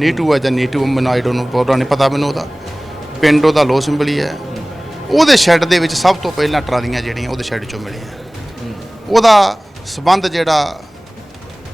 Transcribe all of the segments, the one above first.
ਨੀਟੂ ਹੈ ਜਾਂ ਨੀਟੂ ਮੈਨੂੰ ਆਈ ਡੋਨਟ ਨਹੀਂ ਪਤਾ ਮੈਨੂੰ ਉਹਦਾ। ਪਿੰਡ ਉਹਦਾ ਲੋ ਸਿੰਬਲੀ ਹੈ। ਉਹਦੇ ਸ਼ੈੱਡ ਦੇ ਵਿੱਚ ਸਭ ਤੋਂ ਪਹਿਲਾਂ ਟਰਾਲੀਆਂ ਜਿਹੜੀਆਂ ਉਹਦੇ ਸ਼ੈੱਡ ਚੋਂ ਮਿਲੀਆਂ। ਉਹਦਾ ਸਬੰਧ ਜਿਹੜਾ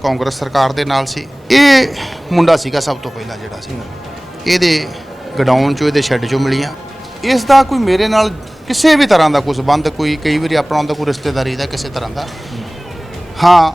ਕਾਂਗਰਸ ਸਰਕਾਰ ਦੇ ਨਾਲ ਸੀ, ਇਹ ਮੁੰਡਾ ਸੀਗਾ ਸਭ ਤੋਂ ਪਹਿਲਾਂ ਜਿਹੜਾ ਸੀ। ਇਹਦੇ ਗਡਾਊਨ ਚੋਂ ਇਹਦੇ ਸ਼ੈੱਡ ਚੋਂ ਮਿਲੀਆਂ। ਇਸ ਦਾ ਕੋਈ ਮੇਰੇ ਨਾਲ ਕਿਸੇ ਵੀ ਤਰ੍ਹਾਂ ਦਾ ਕੋਈ ਸਬੰਧ, ਕੋਈ ਕਈ ਵਾਰੀ ਆਪਣਾ ਹੁੰਦਾ, ਕੋਈ ਰਿਸ਼ਤੇਦਾਰੀ ਦਾ ਕਿਸੇ ਤਰ੍ਹਾਂ ਦਾ। ਹਾਂ,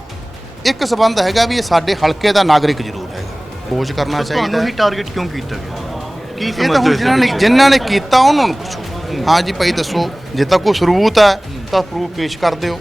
ਇੱਕ ਸਬੰਧ ਹੈਗਾ ਵੀ ਇਹ ਸਾਡੇ ਹਲਕੇ ਦਾ ਨਾਗਰਿਕ ਜ਼ਰੂਰ ਹੈਗਾ। ਖੋਜ ਕਰਨਾ ਚਾਹੀਦਾ ਤੁਹਾਨੂੰ ਹੈ। ਹੀ ਟਾਰਗੇਟ ਕਿਉਂ ਕੀਤਾ ਗਿਆ? ਕੀ ਇਹ ਤਾਂ ਸਮਝਦੇ ਹੁਣ ਹੋ ਜਿਨ੍ਹਾਂ ਨੇ ਵਿੱਚ? ਜਿਨ੍ਹਾਂ ਨੇ ਕੀਤਾ ਉਹਨਾਂ ਨੂੰ ਪੁੱਛੋ। ਹਾਂ। ਜੀ ਭਾਈ ਦੱਸੋ। ਜੇ ਤਾਂ ਕੋਈ ਸਬੂਤ ਹੈ ਤਾਂ ਪ੍ਰੂਫ ਪੇਸ਼ ਕਰ ਦਿਓ।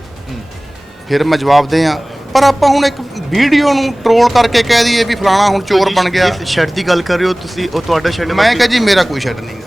ਫਿਰ ਮੈਂ ਜਵਾਬ ਦੇ ਆ ਪਰ ਆਪਾਂ ਹੁਣ ਇੱਕ ਵੀਡੀਓ ਨੂੰ ਟਰੋਲ ਕਰਕੇ ਕਹਿ ਦਈਏ ਵੀ ਫਲਾਣਾ ਹੁਣ ਚੋਰ ਬਣ ਗਿਆ। ਜਿਸ ਦੀ ਗੱਲ ਕਰ ਰਹੇ ਹੋ ਤੁਸੀਂ ਉਹ ਤੁਹਾਡਾ ਸ਼ੈੱਡ ਮੈਂ ਕਹਾਂ ਜੀ ਮੇਰਾ ਕੋਈ ਸ਼ੱਡ ਨਹੀਂਗਾ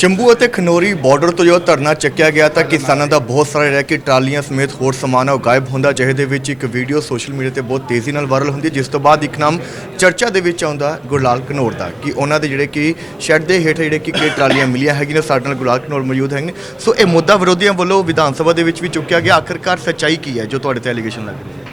ਸ਼ੰਭੂ ਅਤੇ ਖਨੋਰੀ ਬਾਰਡਰ ਤੋਂ ਜੋ ਧਰਨਾ ਚੱਕਿਆ ਗਿਆ ਤਾਂ ਕਿਸਾਨਾਂ ਦਾ ਬਹੁਤ ਸਾਰਾ ਜਿਹੜਾ ਕਿ ਟਰਾਲੀਆਂ ਸਮੇਤ ਹੋਰ ਸਮਾਨ ਹੈ ਉਹ ਗਾਇਬ ਹੁੰਦਾ ਜਿਹਦੇ ਵਿੱਚ ਇੱਕ ਵੀਡੀਓ ਸੋਸ਼ਲ ਮੀਡੀਆ ਤੇ ਬਹੁਤ ਤੇਜ਼ੀ ਨਾਲ ਵਾਇਰਲ ਹੁੰਦੀ ਹੈ ਜਿਸ ਤੋਂ ਬਾਅਦ ਇੱਕ ਨਾਮ ਚਰਚਾ ਦੇ ਵਿੱਚ ਆਉਂਦਾ ਗੁਰਲਾਲ ਘਨੌਰ ਦਾ ਕਿ ਉਹਨਾਂ ਦੇ ਜਿਹੜੇ ਕਿ ਸ਼ੈੱਡ ਦੇ ਹੇਠ ਜਿਹੜੇ ਕਿ ਕਈ ਟਰਾਲੀਆਂ ਮਿਲੀਆਂ ਹੈਗੀਆਂ ਸਾਡੇ ਨਾਲ ਗੁਰਲਾਲ ਘਨੌਰ ਮੌਜੂਦ ਹੈਗੇ ਨੇ। ਸੋ ਇਹ ਮੁੱਦਾ ਵਿਰੋਧੀਆਂ ਵੱਲੋਂ ਵਿਧਾਨ ਸਭਾ ਦੇ ਵਿੱਚ ਵੀ ਚੁੱਕਿਆ ਗਿਆ। ਆਖਰਕਾਰ ਸੱਚਾਈ ਕੀ ਹੈ ਜੋ ਤੁਹਾਡੇ ਤੇ ਐਲੀਗੇਸ਼ਨ ਲੱਗ ਰਹੀ ਹੈ?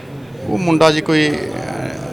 ਉਹ ਮੁੰਡਾ ਜੀ ਕੋਈ ਅਹ,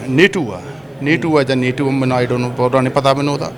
ਨੀਟੂ ਆ। ਨੀਟੂ ਹੈ ਜਾਂ ਨੀਟੂ ਮੈਨੂੰ ਆਈ ਡੋਨਟ ਨੋ ਪੂਰਾ ਨਹੀਂ ਪਤਾ ਮੈਨੂੰ ਉਹਦਾ।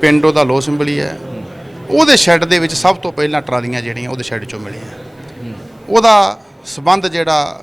ਪਿੰਡ ਉਹਦਾ ਲੋ ਸਿੰਬਲੀ ਹੈ। ਉਹਦੇ ਸ਼ੈੱਡ ਦੇ ਵਿੱਚ ਸਭ ਤੋਂ ਪਹਿਲਾਂ ਟਰਾਲੀਆਂ ਜਿਹੜੀਆਂ ਉਹਦੇ ਸ਼ੈੱਡ ਚੋਂ ਮਿਲੀਆਂ। ਉਹਦਾ ਸਬੰਧ ਜਿਹੜਾ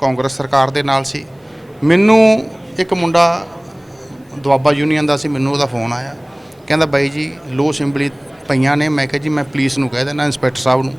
ਕਾਂਗਰਸ ਸਰਕਾਰ ਦੇ ਨਾਲ ਸੀ। ਮੈਨੂੰ ਇੱਕ ਮੁੰਡਾ ਦੁਆਬਾ ਯੂਨੀਅਨ ਦਾ ਸੀ ਮੈਨੂੰ ਉਹਦਾ ਫੋਨ ਆਇਆ। ਕਹਿੰਦਾ ਬਾਈ ਜੀ ਲੋ ਸਿੰਬਲੀ ਪਈਆਂ ਨੇ। ਮੈਂ ਕਿਹਾ ਜੀ ਮੈਂ ਪੁਲਿਸ ਨੂੰ ਕਹਿ ਦੇਣਾ ਇੰਸਪੈਕਟਰ ਸਾਹਿਬ ਨੂੰ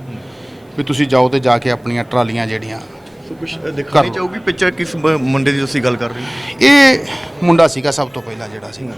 ਵੀ ਤੁਸੀਂ ਜਾਓ ਤੇ ਜਾ ਕੇ ਆਪਣੀਆਂ ਟਰਾਲੀਆਂ ਜਿਹੜੀਆਂ ਸੋ ਕੁਝ ਦਿਖਾਣੀ। ਚਾਹੋਗੀ ਪਿਕਚਰ ਕਿਸ ਮੁੰਡੇ ਦੀ ਤੁਸੀਂ ਗੱਲ ਕਰ ਰਹੇ ਹੋ? ਇਹ ਮੁੰਡਾ ਸੀਗਾ ਸਭ ਤੋਂ ਪਹਿਲਾਂ ਜਿਹੜਾ ਸੀਗਾ।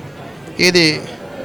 ਇਹਦੇ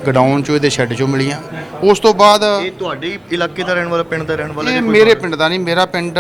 ਗਡਾਊਨ ਚੋਂ ਇਹਦੇ ਸ਼ੈੱਡ ਚੋਂ ਮਿਲੀਆਂ। ਉਸ ਤੋਂ ਬਾਅਦ ਇਹ ਤੁਹਾਡੇ ਇਲਾਕੇ ਦਾ ਰਹਿਣ ਵਾਲਾ ਪਿੰਡ ਦਾ ਰਹਿਣ ਵਾਲਾ ਇਹ ਮੇਰੇ? ਪਿੰਡ ਦਾ ਨਹੀਂ ਮੇਰਾ ਪਿੰਡ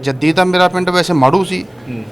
ਜੱਦੀ ਦਾ ਮੇਰਾ ਪਿੰਡ ਵੈਸੇ ਮਾੜੂ ਸੀ।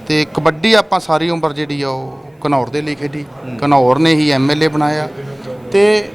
ਤੇ ਕਬੱਡੀ ਆਪਾਂ ਸਾਰੀ ਉਮਰ ਜਿਹੜੀ ਆ ਉਹ ਘਨੌਰ ਦੇ ਲਈ ਖੇਡੀ। ਘਨੌਰ ਨੇ ਹੀ ਐਮਐਲਏ ਬਣਾਇਆ। ਤੇ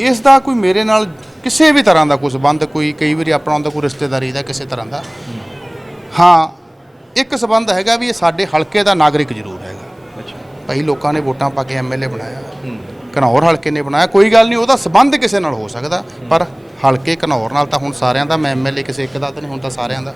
ਇਸ ਦਾ ਕੋਈ ਮੇਰੇ ਨਾਲ ਕਿਸੇ ਵੀ ਤਰ੍ਹਾਂ ਦਾ ਕੋਈ ਸਬੰਧ ਕੋਈ ਕਈ ਵਾਰੀ ਆਪਣਾ ਹੁੰਦਾ ਕੋਈ ਰਿਸ਼ਤੇਦਾਰੀ ਦਾ ਕਿਸੇ ਤਰ੍ਹਾਂ ਦਾ। ਹਾਂ। ਇੱਕ ਸਬੰਧ ਹੈਗਾ ਵੀ ਇਹ ਸਾਡੇ ਹਲਕੇ ਦਾ ਨਾਗਰਿਕ ਜ਼ਰੂਰ ਹੈਗਾ। ਅੱਛਾ। ਭਾਈ ਲੋਕਾਂ ਨੇ ਵੋਟਾਂ ਪਾ ਕੇ ਐਮਐਲਏ ਬਣਾਇਆ। ਘਨੌਰ ਹਲਕੇ ਨੇ ਬਣਾਇਆ। ਕੋਈ ਗੱਲ ਨਹੀਂ, ਉਹਦਾ ਸਬੰਧ ਕਿਸੇ ਨਾਲ ਹੋ ਸਕਦਾ, ਪਰ ਹਲਕੇ ਘਨੌਰ ਨਾਲ ਤਾਂ ਹੁਣ ਸਾਰਿਆਂ ਦਾ, ਮੈਂ ਐਮਐਲਏ ਕਿਸੇ ਇੱਕ ਦਾ ਤਾਂ ਨਹੀਂ, ਹੁਣ ਤਾਂ ਸਾਰਿਆਂ ਦਾ।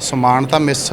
ਸਮਾਨ ਤਾਂ ਮਿਸ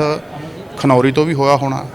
ਖਨੌਰੀ ਤੋਂ ਵੀ ਹੋਇਆ ਹੋਣਾ।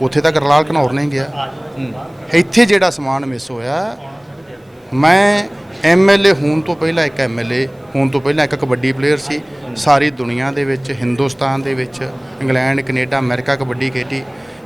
ਉੱਥੇ ਤਾਂ ਗਰਲਾਲ ਘਨੌਰ ਨਹੀਂ ਗਿਆ। ਇੱਥੇ ਜਿਹੜਾ ਸਮਾਨ ਮਿਸ ਹੋਇਆ, ਮੈਂ ਐਮਐਲਏ ਹੋਣ ਤੋਂ ਪਹਿਲਾਂ ਇੱਕ ਐਮਐਲਏ ਹੋਣ ਤੋਂ ਪਹਿਲਾਂ ਇੱਕ ਕਬੱਡੀ ਪਲੇਅਰ ਸੀ। ਸਾਰੀ ਦੁਨੀਆ ਦੇ ਵਿੱਚ, ਹਿੰਦੁਸਤਾਨ ਦੇ ਵਿੱਚ, ਇੰਗਲੈਂਡ, ਕੈਨੇਡਾ, ਅਮਰੀਕਾ ਕਬੱਡੀ ਖੇਡੀ।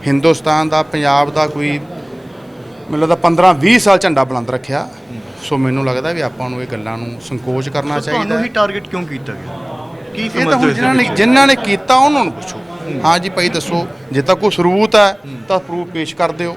ਹਿੰਦੁਸਤਾਨ ਦਾ, ਪੰਜਾਬ ਦਾ ਕੋਈ ਮੈਨੂੰ ਲੱਗਦਾ 15 20 ਸਾਲ ਝੰਡਾ ਬੁਲੰਦ ਰੱਖਿਆ। ਸੋ ਮੈਨੂੰ ਲੱਗਦਾ ਵੀ ਆਪਾਂ ਨੂੰ ਇਹ ਗੱਲਾਂ ਨੂੰ ਸੰਕੋਚ ਕਰਨਾ ਚਾਹੀਦਾ ਤੁਹਾਨੂੰ ਹੀ। ਟਾਰਗੇਟ ਕਿਉਂ ਕੀਤਾ ਗਿਆ? ਕੀ ਇਹ ਤਾਂ ਸਮਝਦੇ ਹੋ ਹੁਣ ਜਿਨ੍ਹਾਂ ਨੇ? ਜਿਨ੍ਹਾਂ ਨੇ ਕੀਤਾ ਉਹਨਾਂ ਨੂੰ ਪੁੱਛੋ। ਹਾਂ। ਜੀ ਭਾਈ ਦੱਸੋ। ਜੇ ਤਾਂ ਕੋਈ ਸਬੂਤ ਹੈ ਤਾਂ ਪ੍ਰੂਫ ਪੇਸ਼ ਕਰ ਦਿਓ।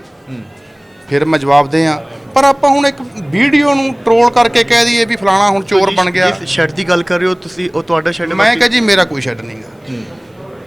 ਫਿਰ ਮੈਂ ਜਵਾਬ ਦੇ ਆ ਪਰ ਆਪਾਂ ਹੁਣ ਇੱਕ ਵੀਡੀਓ ਨੂੰ ਟਰੋਲ ਕਰਕੇ ਕਹਿ ਦਈਏ ਵੀ ਫਲਾਣਾ ਹੁਣ ਚੋਰ ਬਣ ਗਿਆ। ਸ਼ੈੱਡ ਦੀ ਗੱਲ ਕਰ ਰਹੇ ਹੋ ਤੁਸੀਂ ਉਹ ਤੁਹਾਡਾ ਸ਼ੈੱਡ ਮੈਂ ਕਹਾਂ ਜੀ ਮੇਰਾ ਕੋਈ ਸ਼ੈੱਡ ਨਹੀਂਗਾ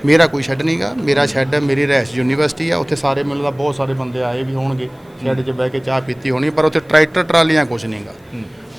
ਮੇਰਾ ਕੋਈ ਸ਼ੈੱਡ ਨਹੀਂਗਾ ਮੇਰਾ ਸ਼ੈੱਡ ਮੇਰੀ ਰਹਿਸ਼ ਯੂਨੀਵਰਸਿਟੀ ਆ ਉੱਥੇ ਸਾਰੇ ਮੈਨੂੰ ਲੱਗਦਾ ਬਹੁਤ ਸਾਰੇ ਬੰਦੇ ਆਏ ਵੀ ਹੋਣਗੇ ਸ਼ੈੱਡ 'ਚ ਬਹਿ ਕੇ ਚਾਹ ਪੀਤੀ ਹੋਣੀ ਪਰ ਉੱਥੇ ਟਰੈਕਟਰ ਟਰਾਲੀਆਂ ਕੁਝ ਨਹੀਂਗਾ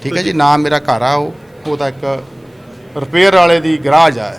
ਠੀਕ ਹੈ ਜੀ ਨਾ ਮੇਰਾ ਘਰ ਆ ਉਹ ਉਹ ਤਾਂ ਇੱਕ ਰਿਪੇਅਰ ਵਾਲੇ ਦੀ ਗਰਾਜ ਆ।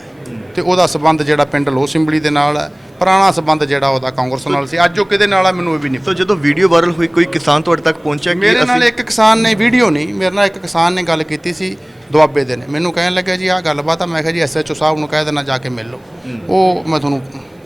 ਤੇ ਉਹਦਾ ਸਬੰਧ ਜਿਹੜਾ ਪਿੰਡ ਲੋ ਸਿੰਬਲੀ ਦੇ ਨਾਲ ਹੈ ਪੁਰਾਣਾ ਸਬੰਧ ਜਿਹੜਾ ਉਹਦਾ ਕਾਂਗਰਸ ਨਾਲ ਸੀ ਅੱਜ ਉਹ ਕਿਹਦੇ ਨਾਲ ਆ ਮੈਨੂੰ ਇਹ ਵੀ ਨਹੀਂ ਪਤਾ ਸੋ ਜਦੋਂ ਵੀਡੀਓ ਵਾਇਰਲ ਹੋਈ ਕੋਈ ਕਿਸਾਨ ਤੁਹਾਡੇ ਤੱਕ ਪਹੁੰਚਿਆ ਕਿ ਮੇਰੇ ਨਾਲ ਇੱਕ ਕਿਸਾਨ ਨੇ ਵੀਡੀਓ ਨਹੀਂ ਮੇਰੇ ਨਾਲ ਇੱਕ ਕਿਸਾਨ ਨੇ ਗੱਲ ਕੀਤੀ ਸੀ ਦੁਆਬੇ ਦੇ ਨੇ। ਮੈਨੂੰ ਕਹਿਣ ਲੱਗਾ ਜੀ ਆਹ ਗੱਲਬਾਤ ਆ। ਮੈਂ ਕਿਹਾ ਜੀ ਐਸਐਚਓ ਸਾਹਿਬ ਨੂੰ ਕਹਿ ਦੇਣਾ ਜਾ ਕੇ ਮਿਲ ਲਓ। ਉਹ ਮੈਂ ਤੁਹਾਨੂੰ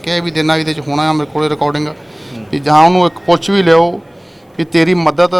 ਕਹਿ ਵੀ ਦੇਣਾ ਇਹਦੇ ਚ ਹੋਣਾ ਮੇਰੇ ਕੋਲੇ ਰਿਕਾਰਡਿੰਗ ਵੀ ਜਾਂ ਉਹਨੂੰ ਇੱਕ ਪੁੱਛ ਵੀ ਲਿਓ ਵੀ ਤੇਰੀ ਮਦਦ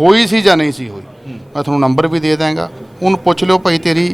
ਹੋਈ ਸੀ ਜਾਂ ਨਹੀਂ ਸੀ ਹੋਈ। ਮੈਂ ਤੁਹਾਨੂੰ ਨੰਬਰ ਵੀ ਦੇ ਦਾਂਗਾ ਉਹਨੂੰ ਪੁੱਛ ਲਿਓ ਭਾਈ ਤੇਰੀ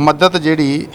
ਮਦਦ ਜਿਹੜੀ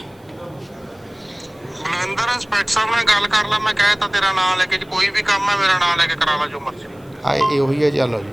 ਬਲਵਿੰਦਰ ਇੰਸਪੈਕਟਰ ਸਾਹਿਬ ਨਾਲ ਗੱਲ ਕਰ ਲਾ ਮੈਂ ਕਹਿ ਤਾ ਤੇਰਾ ਨਾਮ ਲੈ ਕੇ ਜੀ। ਕੋਈ ਵੀ ਕੰਮ ਹੈ ਮੇਰਾ ਨਾਮ ਲੈ ਕੇ ਕਰਾ ਲਾ ਜੋ ਮਰਜ਼ੀ। ਆ ਇਹ ਉਹੀ ਹੈ ਜੀ ਹਲੋ ਜੀ।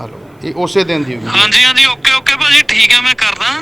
ਹਲੋ ਇਹ ਉਸੇ ਦਿਨ ਦੀ ਹੋਈ ਹਾਂਜੀ ਹਾਂਜੀ ਓਕੇ ਓਕੇ ਭਾਜੀ ਠੀਕ ਹੈ ਮੈਂ ਕਰਦਾ।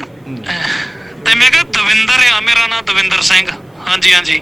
ਤੇ ਮੈਂ ਕਿਹਾ ਦਵਿੰਦਰ ਆ ਮੇਰਾ ਨਾਮ ਦਵਿੰਦਰ ਸਿੰਘ। ਹਾਂਜੀ ਹਾਂਜੀ।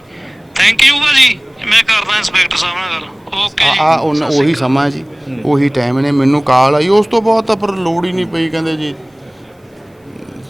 ਥੈਂਕ ਯੂ ਭਾਜੀ। ਮੈਂ ਕਰਦਾ ਇੰਸਪੈਕਟਰ ਸਾਹਿਬ ਨਾਲ ਗੱਲ। ਓਕੇ ਜੀ। ਆ ਉਹੀ ਸਮਾਂ ਜੀ। ਉਹੀ ਟਾਈਮ ਨੇ ਮੈਨੂੰ ਕਾਲ ਆਈ। ਉਸ ਤੋਂ ਬਾਅਦ ਤਾਂ ਪਰ ਲੋੜ ਹੀ ਨਹੀਂ ਪਈ ਕਹਿੰਦੇ ਜੀ।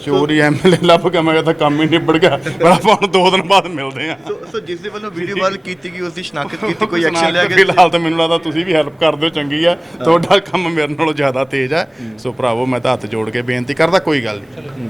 ਚੋਰੀ ਐਮਐਲਏ ਲੱਭ ਕੇ ਮੈਂ ਕਹਿੰਦਾ ਕੰਮ ਹੀ ਨਿਬੜ ਗਿਆ। ਪਰ ਆਪਾਂ ਹੁਣ ਦੋ ਦਿਨ ਬਾਅਦ ਮਿਲਦੇ ਆ ਸੋ ਸੋ ਜਿਸ ਦੇ ਵੱਲੋਂ ਵੀਡੀਓ ਵਾਇਰਲ ਕੀਤੀ ਗਈ ਉਸ ਦੀ ਸ਼ਨਾਖਤ ਕੀਤੀ ਕੋਈ ਐਕਸ਼ਨ ਲਿਆ ਗਿਆ? ਫਿਲਹਾਲ ਤਾਂ ਮੈਨੂੰ ਲੱਗਦਾ ਤੁਸੀਂ ਵੀ ਹੈਲਪ ਕਰ ਦਿਓ ਚੰਗੀ ਆ। ਤੁਹਾਡਾ ਕੰਮ ਮੇਰੇ ਨਾਲੋਂ ਜ਼ਿਆਦਾ ਤੇਜ਼ ਸੋ ਭਰਾਵੋ ਮੈਂ ਤਾਂ ਹੱਥ ਜੋੜ ਕੇ ਬੇਨਤੀ ਕਰਦਾ ਕੋਈ ਗੱਲ ਨਹੀਂ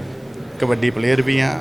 ਕਬੱਡੀ ਪਲੇਅਰ ਵੀ ਆ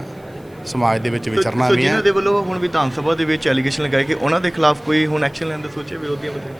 ਸਮਾਜ ਦੇ ਵਿੱਚ ਸੋ- ਵਿਚਰਨਾ ਸੋ ਵੀ ਆ। ਜਿਨ੍ਹਾਂ ਦੇ ਵੱਲੋਂ ਹੁਣ ਵਿਧਾਨ ਸਭਾ ਦੇ ਵਿੱਚ ਐਲੀਗੇਸ਼ਨ ਲਗਾਏ ਕਿ ਉਹਨਾਂ ਦੇ ਖਿਲਾਫ ਕੋਈ ਹੁਣ ਐਕਸ਼ਨ ਲੈਣ ਦਾ ਸੋਚਿਆ ਵਿਰੋਧੀਆਂ ਵੱਲੋਂ?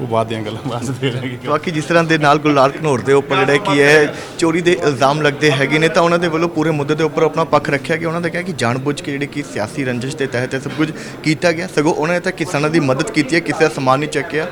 ਉਹ ਬਾਅਦ ਦੀਆਂ ਗੱਲਾਂ ਬਾਅਦ ਦੇ ਲਾਂਗੇ ਬਾਕੀ ਜਿਸ ਤਰ੍ਹਾਂ ਦੇ ਨਾਲ ਗੁਲਜ਼ਾਰ ਘਨੌਰ ਦੇ ਉੱਪਰ ਜਿਹੜਾ ਕੀ ਹੈ, ਚੋਰੀ ਦੇ ਇਲਜ਼ਾਮ ਲੱਗਦੇ ਹੈਗੇ ਨੇ, ਤਾਂ ਉਹਨਾਂ ਦੇ ਵੱਲੋਂ ਪੂਰੇ ਮੁੱਦੇ ਦੇ ਉੱਪਰ ਆਪਣਾ ਪੱਖ ਰੱਖਿਆ ਗਿਆ। ਉਹਨਾਂ ਦਾ ਕਿਹਾ ਕਿ ਜਾਣਬੁੱਝ ਕੇ ਜਿਹੜੇ ਕਿ ਸਿਆਸੀ ਰੰਜਿਸ਼ ਦੇ ਤਹਿਤ ਇਹ ਸਭ ਕੁਝ ਕੀਤਾ ਗਿਆ। ਸਗੋਂ ਉਹਨਾਂ ਨੇ ਤਾਂ ਕਿਸਾਨਾਂ ਦੀ ਮਦਦ ਕੀਤੀ ਹੈ, ਕਿਸੇ ਦਾ ਸਮਾਨ ਨਹੀਂ ਚੱਕਿਆ।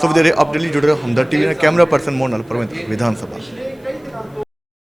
ਸੋ ਵਧੇਰੇ ਅਪਡੇਟ ਲਈ ਜੁੜੇ ਰਹੋ ਹਮਦਰ ਟੀਵੀ ਨਾਲ। ਕੈਮਰਾ ਪਰਸਨ ਮੋਹਨ ਨਾਲ ਪਰਵਿੰਦਰ, ਵਿਧਾਨ ਸਭਾ।